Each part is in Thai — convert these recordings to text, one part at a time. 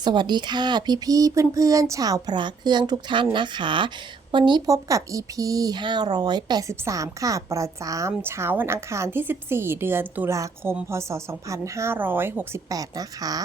สวัสดีค่ะ พี่ๆเพื่อนๆ ชาวพระเครื่องทุกท่านนะคะ วันนี้พบกับ EP 583 ค่ะ ประจำเช้าวันอังคารที่ 14 เดือนตุลาคม พศ 2568 นะคะ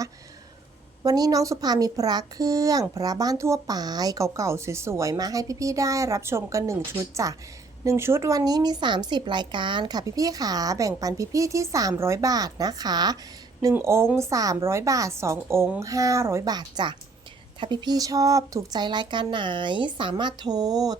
วันนี้น้องสุภามีพระเครื่อง พระบ้านทั่วไปเก่าๆสวยๆ มาให้พี่ๆ ได้รับชมกัน 1 ชุดจ้ะ1 ชุดวันนี้มี 30 รายการค่ะพี่ๆค่ะแบ่งปันพี่ๆที่ 300 บาทนะคะ 1 องค์ 300 บาท 2 องค์ 500 บาทจ้ะ ถ้าพี่ๆชอบถูกใจรายการไหน สามารถโทร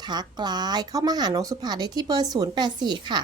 ทักไลน์เข้ามาหาน้องสุภาได้ที่เบอร์ 084 ค่ะ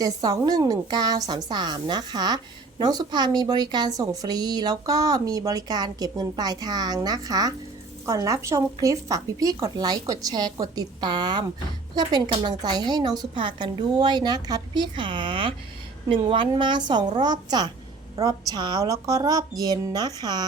7211933 นะคะ น้องสุภามีบริการส่งฟรี แล้วก็มีบริการเก็บเงินปลายทางนะคะก่อนรับชมคลิปฝากพี่ๆ กดไลค์ กดแชร์ กดติดตาม เพื่อเป็นกำลังใจให้น้องสุภากันด้วยนะคะ พี่ๆขาหนึ่งวันมาสองรอบจ้ะ รอบเช้าแล้วก็รอบเย็นนะคะ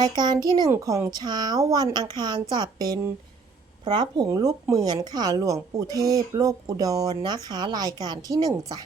รายการที่หนึ่งของเช้าวันอังคารจะเป็นพระผงรูปเหมือนค่ะหลวงปู่เทพโลกอุดรนะคะ รายการที่หนึ่งจ้ะ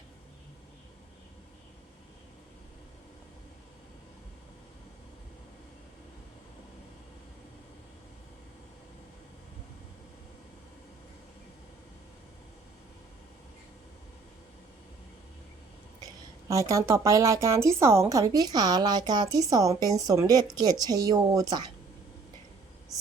รายการต่อไปรายการที่สองค่ะพี่พี่ขารายการที่สองเป็นสมเด็จเกตชัยโยจ้ะ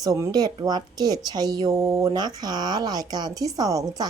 สมเด็จวัดเกตชัยโยนะคะ รายการที่สองจ้ะ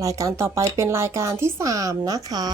รายการต่อไปเป็นรายการที่สามนะคะ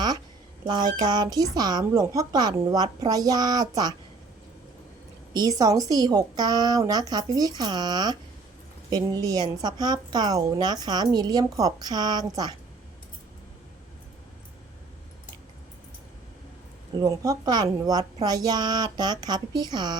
รายการที่สามหลวงพ่อกลั่นวัดพระญาติจ้ะปี 2469 นะคะพี่พี่ขาเป็นเหรียญสภาพเก่านะคะ มีเลี่ยมขอบข้างจ้ะหลวงพ่อกลั่นวัดพระญาตินะคะพี่พี่ขา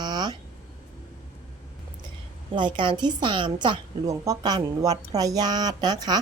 รายการที่ 3จ้ะหลวงพ่อกลั่นวัดพระญาตินะคะ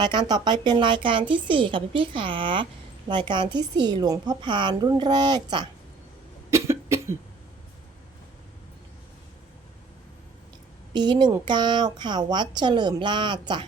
รายการต่อไปเป็นรายการที่ 4 ค่ะพี่พี่ขารายการที่ 4 หลวงพ่อพานรุ่นแรกจ้ะปี 19 ค่ะวัดเฉลิมราชจ้ะ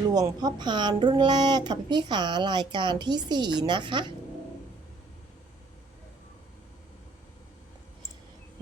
หลวงพ่อพานรุ่นแรกค่ะพี่พี่ขารายการที่ 4 นะคะ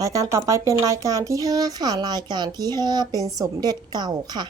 รายการต่อไปเป็นรายการที่ 5 ค่ะ รายการที่ 5 เป็นสมเด็จเก่าค่ะ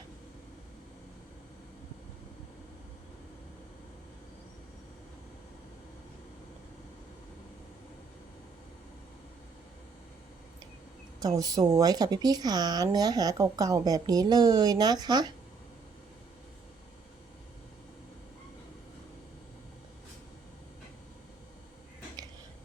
เก่าสวยค่ะพี่พี่ขาเนื้อหาเก่าๆแบบนี้เลยนะคะ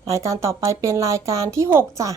รายการต่อไปเป็นรายการที่ 6จ้ะ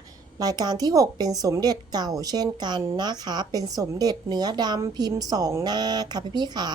รายการที่ 6 เป็นสมเด็จเก่าเช่นกันนะคะ เป็นสมเด็จเนื้อดำพิมพ์สองหน้าค่ะพี่พี่ขา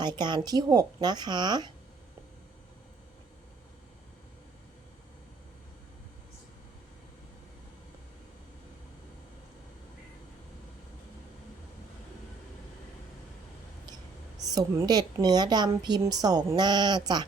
รายการที่ 6 นะคะ สมเด็จเนื้อดำพิมพ์สองหน้าจ้ะ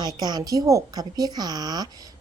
รายการที่ 6 ค่ะพี่พี่ขา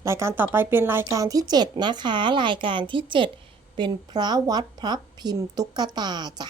รายการต่อไปเป็นรายการที่ 7 นะคะ รายการที่ 7 เป็นพระวัดพับพิมพ์ตุ๊กตาจ้ะ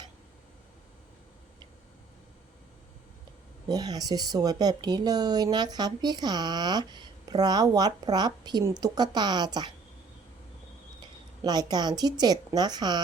เนื้อหาสวยๆแบบนี้เลยนะคะพี่พี่ขาพระวัดพระพิมพ์ตุ๊กตาจ้ะรายการที่ 7 นะคะ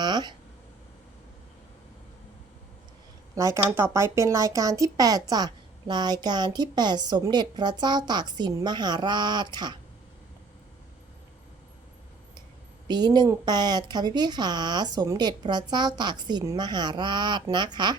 รายการต่อไปเป็นรายการที่ 8จ้ะรายการที่ 8 สมเด็จพระเจ้าตากสินมหาราชค่ะ ปี 18 ค่ะพี่พี่ๆขาสมเด็จพระเจ้าตากสินมหาราชนะคะ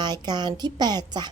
รายการที่ 8จ้ะ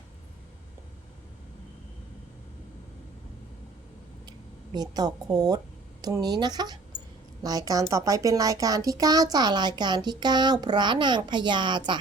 มีต่อโค้ดตรงนี้นะคะ รายการต่อไปเป็นรายการที่ 9จ้ะรายการที่ 9 พระนางพญาจ้ะ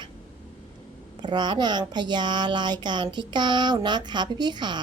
พระนางพญารายการที่ 9 นะคะ พี่พี่ๆขา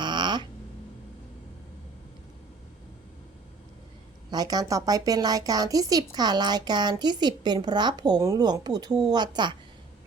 รายการต่อไปเป็นรายการที่ 10 ค่ะ รายการที่ 10 เป็นพระผงหลวงปู่ทวดจ้ะ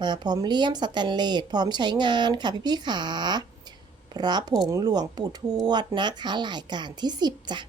มาพร้อมเลี่ยมสแตนเลสพร้อมใช้งานค่ะพี่พี่ๆขาพระผงหลวงปู่ทวดนะคะหลายการที่ 10จ้ะ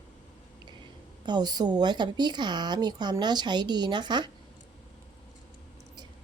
เก่าสวยค่ะพี่พี่ๆขามีความน่าใช้ดีนะคะ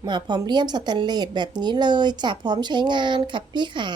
มาพร้อมเลี่ยมสแตนเลสแบบนี้เลยจะพร้อมใช้งานค่ะพี่ขา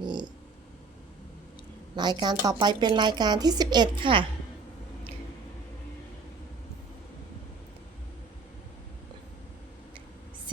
นี่ รายการต่อไปเป็นรายการที่ 11 ค่ะ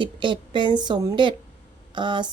11 เป็นสมเด็จ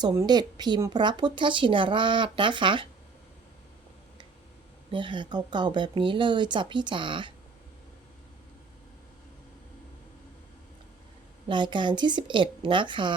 สมเด็จพิมพ์พระพุทธชินราชนะคะ เนื้อหาเก่าๆแบบนี้เลยจ้ะพี่จ๋า รายการที่ 11 นะคะ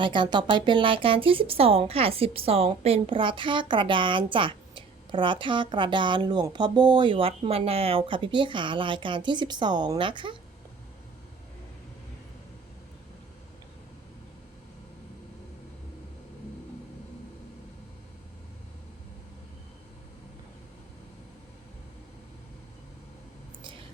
รายการต่อไปเป็นรายการที่ 12 ค่ะ 12 เป็นพระท่ากระดานจ้ะ พระท่ากระดานหลวงพ่อโบยวัดมะนาวค่ะพี่พี่ขารายการที่ 12 นะคะ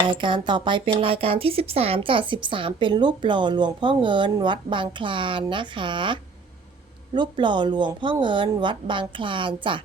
รายการต่อไปเป็นรายการที่ 13จาก13 เป็นรูปหล่อหลวงพ่อเงินวัดบางคลานนะคะ รูปหล่อหลวงพ่อเงินวัดบางคลานจ้ะ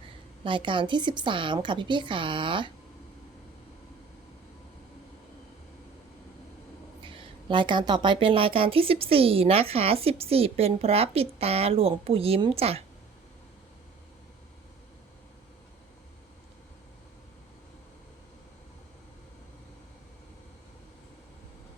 รายการที่ 13 ค่ะพี่พี่ขารายการต่อไปเป็นรายการที่ 14 นะคะ 14 เป็นพระปิดตาหลวงปู่ยิ้มจ้ะ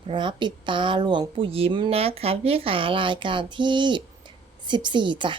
พระปิดตาหลวงปู่ยิ้มนะคะ พี่ขารายการที่ 14 จ้ะ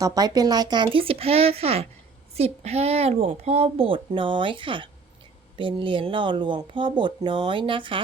ต่อไปเป็นรายการที่ 15 ค่ะ 15 หลวงพ่อโบสถ์น้อยค่ะ เป็นเหรียญหล่อหลวงพ่อโบสถ์น้อยนะคะ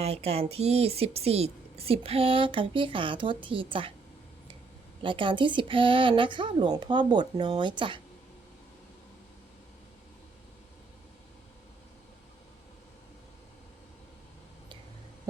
รายการที่ 14 15ค่ะพี่ขาโทษทีจ้ะ รายการที่ 15 นะคะ หลวงพ่อโบสถ์น้อยจ้ะ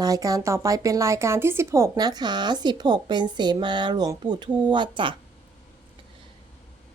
รายการต่อไปเป็นรายการที่ 16 นะคะ 16 เป็นเสมาหลวงปู่ทวดจ้ะ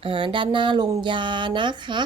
อ่าด้านหน้าลงยานะคะ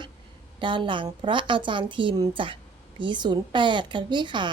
ด้านหลังพระอาจารย์ทิมจ้ะ ปี 08 ค่ะพี่ขา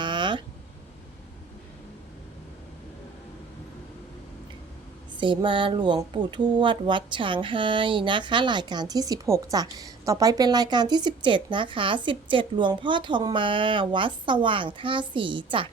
เสมาหลวงปู่ทวด วัดช้างให้นะคะ รายการที่ 16 จ้ะ ต่อไปเป็นรายการที่ 17 นะคะ 17 หลวงพ่อทองมา วัดสว่างท่าสีจ้ะ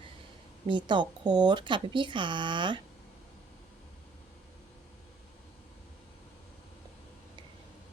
มีต่อโค้ดค่ะพี่พี่ขา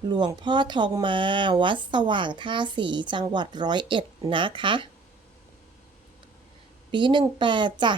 หลวงพ่อทองมาวัดสว่างท่าสีจังหวัดร้อยเอ็ดนะคะ ปีหนึ่งแปดจ้ะ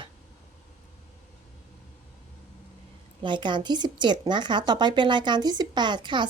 รายการที่ 17 นะคะ ต่อไปเป็นรายการที่ 18 ค่ะ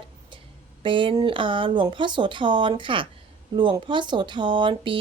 18 เป็นหลวงพ่อโสธรค่ะ หลวงพ่อโสธรปี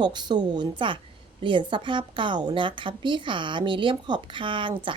2460 จ้ะ เหรียญสภาพเก่านะคะพี่ขา มีเลี่ยมขอบข้างจ้ะ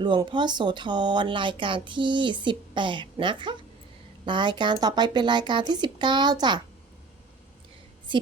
หลวงพ่อโสธรรายการที่ 18 นะคะ รายการต่อไปเป็นรายการที่ 19จ้ะ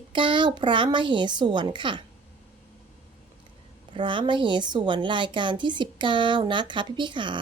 19 พระมเหสวนค่ะ พระมเหสวนรายการที่ 19 นะคะพี่พี่ขา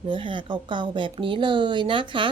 เนื้อหาเก่าๆแบบนี้เลยนะคะ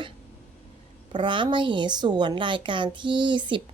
พระมเหสวนรายการที่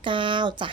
19จ้ะ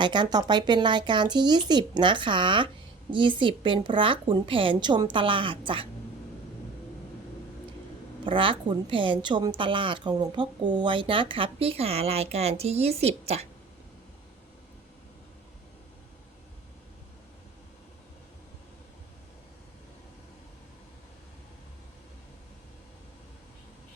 รายการต่อไปเป็นรายการที่ 20 นะคะ 20 เป็นพระขุนแผนชมตลาดจ้ะ พระขุนแผนชมตลาดของหลวงพ่อกลวยนะคะ พี่ขารายการที่ 20จ้ะ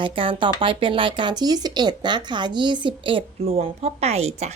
รายการต่อไปเป็นรายการที่ 21 นะคะ 21 หลวงพ่อไปจ้ะ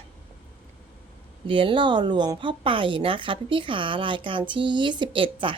เหรียญหล่อหลวงพ่อไปนะคะ พี่พี่ขารายการที่ 21 จ้ะ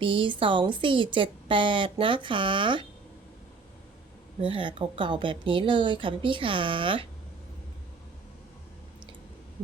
ปี 2478 นะคะ เนื้อหาเก่าๆแบบนี้เลยค่ะพี่พี่ขา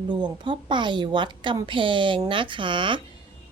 หลวงพ่อไปวัดกำแพงนะคะ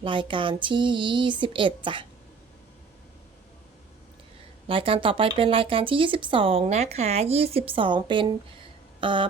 รายการที่ 21 จ้ะ รายการต่อไปเป็นรายการที่ 22 นะคะ 22 เป็น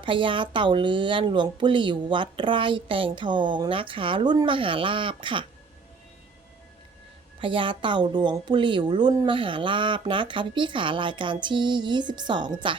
พญาเต่าเรือน หลวงปู่หลิววัดไร่แตงทองนะคะ รุ่นมหาลาภค่ะพญาเต่าหลวงปู่หลิวรุ่นมหาลาภนะคะพี่พี่ขารายการที่ 22จ้ะ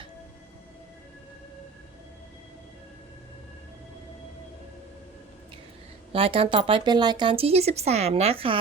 รายการต่อไปเป็นรายการที่ 23 นะคะ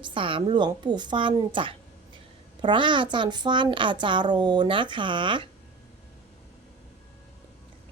23 หลวงปู่ฟั่นจ้ะ พระอาจารย์ฟั่นอาจารโรนะคะ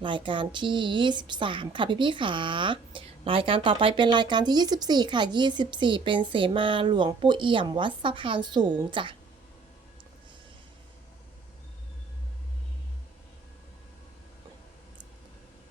รายการที่ 23 ค่ะพี่พี่ขารายการต่อไปเป็นรายการที่ 24 ค่ะ 24 เป็นเสมาหลวงปู่เอี่ยมวัดสะพานสูงจ้ะ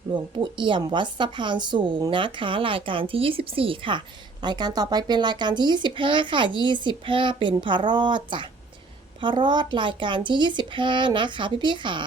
หลวงปู่เอี่ยมวัดสะพานสูงนะคะ รายการที่ 24 ค่ะ รายการต่อไปเป็นรายการที่ 25 ค่ะ 25 เป็นพระรอดจ้ะ ระรอดรายการที่ 25 นะคะพี่ๆขา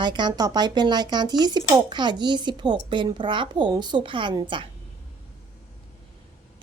รายการต่อไปเป็นรายการที่ 26 ค่ะ 26 เป็นพระผงสุพรรณจ้ะ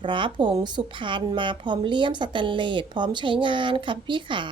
พระผงสุพรรณมาพร้อมเลี่ยมสแตนเลสพร้อมใช้งานค่ะพี่ขา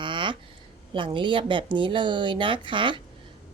หลังเรียบแบบนี้เลยนะคะ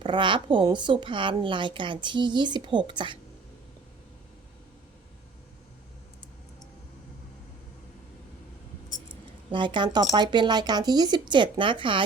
พระผงสุพรรณรายการที่ 26จ้ะ รายการต่อไปเป็นรายการที่ 27 นะคะ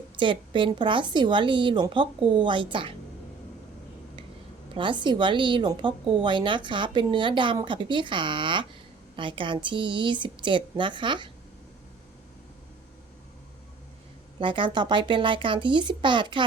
27 เป็นพระศิวลีหลวงพ่อกลวยจ้ะ พระศิวลีหลวงพ่อกลวยนะคะ เป็นเนื้อดำค่ะพี่พี่ๆขารายการที่ 27 นะคะ รายการต่อไปเป็นรายการที่ 28 ค่ะ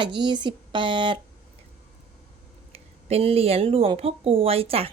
28 เป็นเหรียญหลวงพ่อกลวยจ้ะ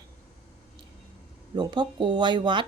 หลวงพ่อกลวยวัด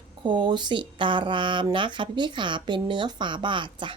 สิตารามนะคะพี่พี่ๆขาเป็นเนื้อฝาบาทจ้ะ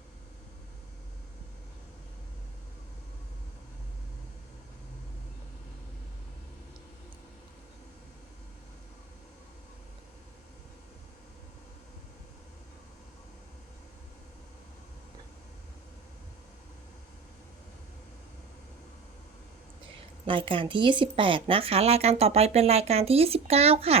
รายการที่ 28 นะคะ รายการต่อไปเป็นรายการที่ 29 ค่ะ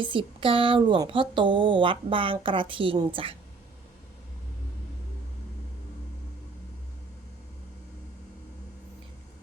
29 หลวงพ่อโต วัดบางกระทิงจ้ะ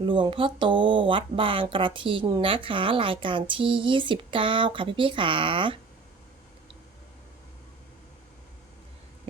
หลวงพ่อโต วัดบางกระทิงนะคะ รายการที่ 29 ค่ะพี่พี่ๆขา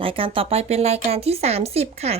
รายการต่อไปเป็นรายการที่ 30 ค่ะ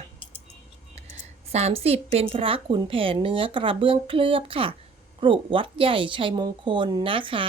30 เป็นพระขุนแผนเนื้อกระเบื้องเคลือบค่ะ กรุวัดใหญ่ชัยมงคลนะคะ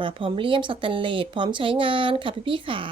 มาพร้อมเลี่ยมสแตนเลสพร้อมใช้งานค่ะพี่พี่ขา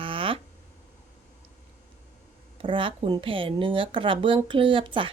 พระขุนแผนเนื้อกระเบื้องเคลือบจ้ะ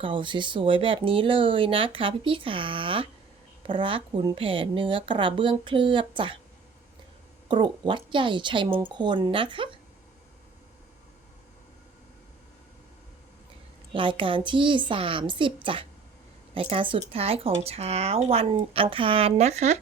เก่าๆสวยๆแบบนี้เลยนะคะพี่พี่ขา พระขุนแผนเนื้อกระเบื้องเคลือบจ้ะ กรุวัดใหญ่ชัยมงคลนะคะ รายการที่ 30จ้ะรายการสุดท้ายของเช้าวันอังคารนะคะ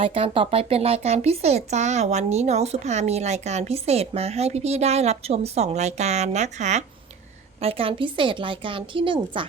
รายการต่อไปเป็นรายการพิเศษจ้า วันนี้น้องสุภามีรายการพิเศษมาให้พี่ๆได้รับชม 2 รายการนะคะ รายการพิเศษรายการที่ 1จ้ะ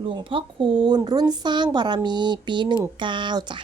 หลวงพ่อคูณรุ่นสร้างบารมีปี 19จ้ะ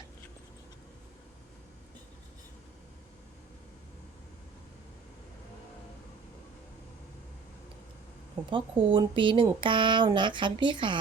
หลวง พ่อคูณปี 19 นะคะพี่ขา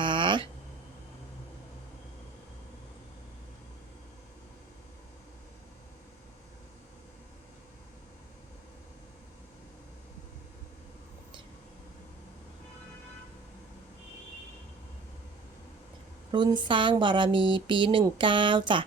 รุ่นสร้างบารมีปี 19จ้ะ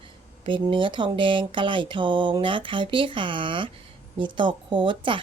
เป็นเนื้อทองแดงกระไหลทองนะคะพี่ขา มีตอกโค้ดจ้ะ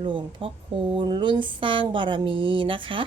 หลวงพ่อคูณรุ่นสร้างบารมีนะคะ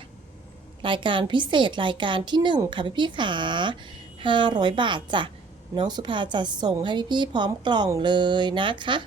รายการพิเศษรายการที่ 1 ค่ะพี่พี่ขา500 บาทจ้ะน้องสุภาจัดส่งให้พี่พี่พร้อมกล่องเลยนะคะ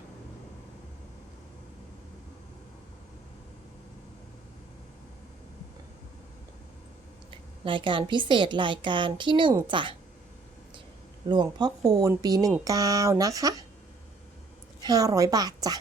รายการพิเศษรายการที่หนึ่งจ้ะ หลวงพ่อคูณปี 19 นะคะ 500 บาทจ้ะ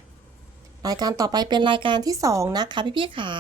รายการต่อไปเป็นรายการที่ 2 นะคะพี่พี่ๆขา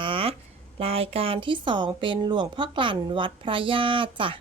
รายการที่ 2 เป็นหลวงพ่อกลั่นวัดพระญาติจ้ะ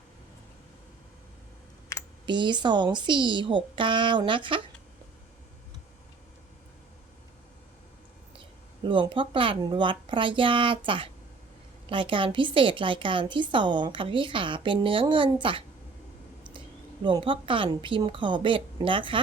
ปี 2469 นะคะ หลวงพ่อกลั่นวัดพระญาติจ้ะรายการพิเศษรายการที่ 2 ค่ะพี่พี่ขาเป็นเนื้อเงินจ้ะหลวงพ่อกลั่นพิมพ์ขอเบ็ดนะคะ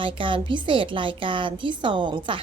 รายการพิเศษรายการที่สองจ้ะ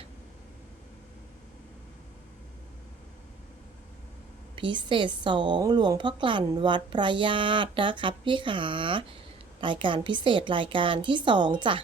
พิเศษสองหลวงพ่อกลั่นวัดพระญาตินะคะพี่ขารายการพิเศษรายการที่สองจ้ะ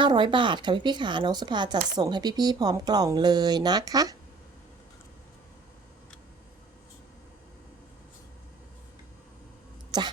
500 บาทค่ะพี่พี่ขาน้องสุภาจัดส่งให้พี่ๆพร้อมกล่องเลยนะคะ จ้ะ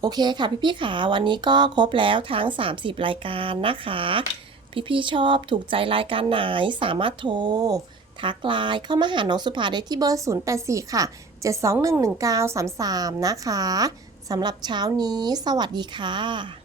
โอเคค่ะพี่ๆขาวันนี้ก็ครบแล้วทั้ง 30 รายการนะคะ พี่ๆชอบถูกใจรายการไหนสามารถโทร ทักไลน์เข้ามาหาน้องสุภาได้ที่เบอร์ 084 ค่ะ 7211933 นะคะสำหรับเช้านี้ สวัสดีค่ะ